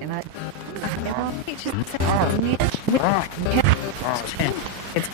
And it's just it's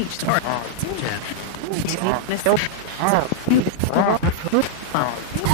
each story.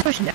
Pushing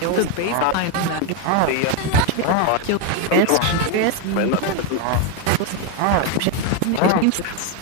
The baseline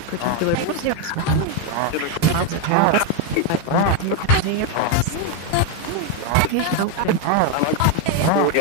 particular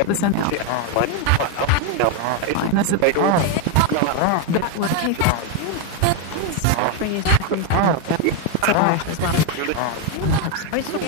the sun out. A. That okay.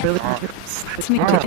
Really, listening to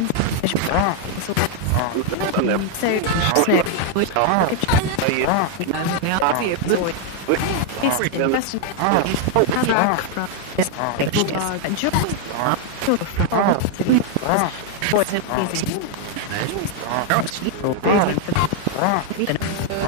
now see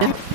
if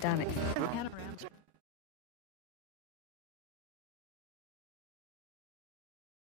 Damn it.